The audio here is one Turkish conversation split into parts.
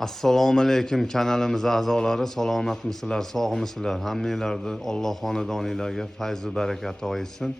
assalomu alaykum kanalimiz a'zolari salomatmisizlar sog'misizlar hammanglarni alloh xonadoninglarga fayzu barakat oysin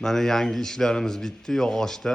mana yangi ishlarimiz bitdi yog'ochda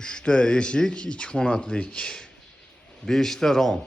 uchta eshik ikki qanotlik beshta rom.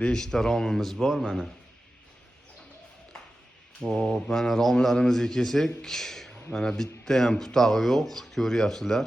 Beshta romimiz bor mana. Hop mana romlarimizga kelsak mana bitta ham putog'i yo'q ko'ryapsizlar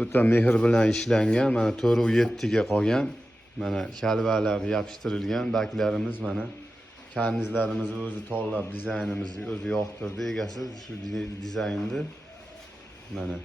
o'ta mehr bilan ishlangan mana to'rt yettiga qolgan. Mana kalvalar yopishtirilgan baklarimiz mana karnizlarimiz o'zi tanlab dizaynimizni o'zi yoqtirdi. Egasi shu di- dizaynni mana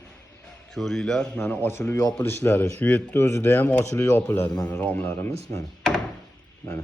ko'ringlar mana ochilib yopilishlari shu yerda o'zida ham ochilib yopiladi mana romlarimiz mana mana.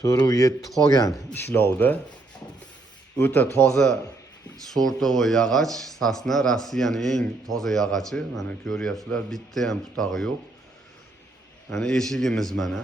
To'rt yetti qolgan ishlovda o'ta toza sortovoy yog'och sasna rossiyani eng toza yog'ochi mana ko'ryapsizlar bitta ham putog'i yo'q mana eshigimiz mana.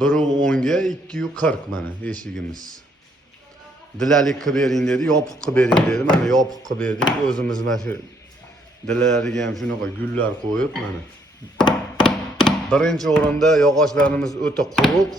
Biru o'nga ikki yu qirq mana eshigimiz dilalik qilib bering dedi yopiq qilib bering dedi. Mana yopiq qilib berdik o'zimiz mana shu dilariga ham shunaqa gullar qo'yib mana. Birinchi o'rinda yog'ochlarimiz o'ta quruq.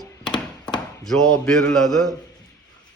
Javob beriladi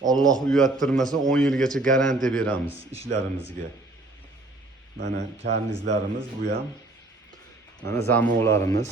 Alloh uyattirmasa 10 yilgacha garantiya beramiz ishlarimizga. Mana karnizlarimiz bu ham. Mana zamolarimiz.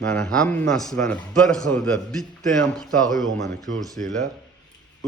Mana hammasi mana bir xilda bitta ham putog'i yo'q mana ko'rsanglar.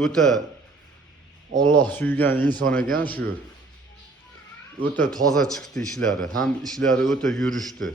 O'ta Alloh suygan inson ekan shu. O'ta toza chiqdi ishlari, ham ishlari o'ta yurishdi.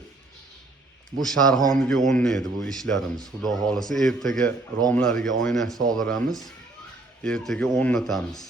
Bu Sharxonga o'rnaydi bu ishlarimiz. Xudo xolasa ertaga romlariga oynak soldiramiz. Ertaga o'rnatamiz.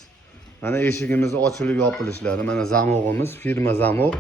Mana eshigimizni ochilib yopilishlari, mana zamog'imiz, firma zamog'.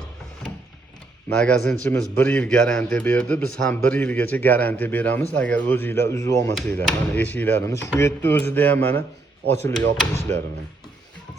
Magazinchimiz 1 yil garantiya berdi. Biz ham 1 yilgacha garantiya beramiz agar o'zingizlar uzib olmasanglar. Mana eshiklarimiz shu yerda o'zida ham mana ochilib yopilishlari mana.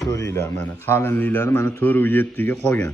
Ko'ringlar mana qalinliklari mana 4 ga qolgan.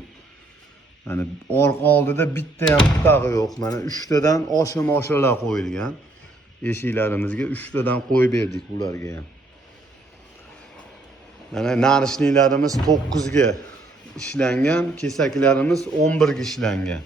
Mana orqa oldida bitta ham putog'i yo'q. Mana 3 tadan oshim oshalar qo'yilgan. Eshiklarimizga 3 tadan qo'yib berdik ularga ham. Mana narishliklarimiz 9 ga ishlangan, kesaklarimiz 11 ga ishlangan.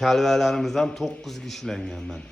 Kalvalarimiz ham 9 ga ishlangan mana.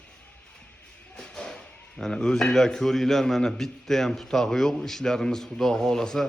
Mana o'zingizlar ko'ringlar, mana bitta ham putog'i yo'q. Ishlarimiz xudo xolasa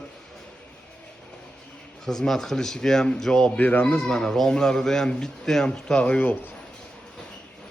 xizmat qilishiga ham javob beramiz. Mana romlarida ham bitta ham putog'i yo'q.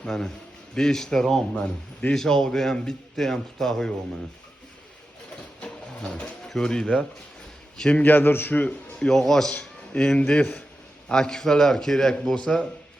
Mana 5 ta rom mana. Beshovda ham bitta ham putog'i yo'q. Mana ko'ringlar. Kimgadir shu yog'och endef akfalar kerak bo'lsa,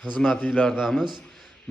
xizmatinglardamiz.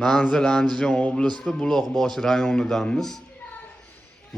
Manzil Andijon oblasti Buloqboshi rayonidanmiz.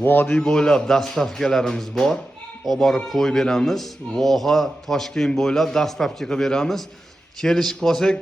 Vodiy bo'ylab dastavkalarimiz bor. Olib borib qo'yib beramiz. Voha Toshkent bo'ylab dastavka qilib beramiz. Kelishib qolsak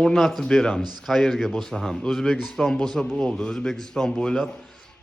o'rnatib beramiz. Qayerga bo'lsa ham. O'zbekiston bo'lsa bo'ldi. O'zbekiston bo'ylab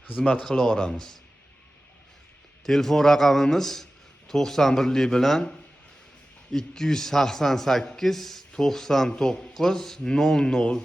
xizmat qila olamiz. Telefon raqamimiz 91lik bilan 288 99 00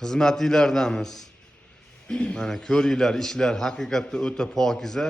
xizmatinglardamiz. Mana ko'ringlar, ishlar haqiqatda o'ta pokiza.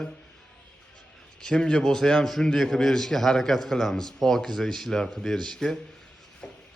Kimga bo'lsa ham shunday qilib berishga harakat qilamiz. Pokiza ishlar qilib berishga.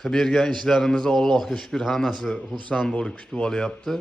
Qilib bergan ishlarimizni Allohga shukr hammasi xursand bo'lib kutib olyapti.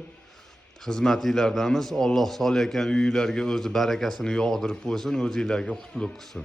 Xizmatinglardamiz. Alloh solayotgan uyinglarga o'zi barakasini yog'dirib qo'ysin, o'zinglarga qutlug qilsin.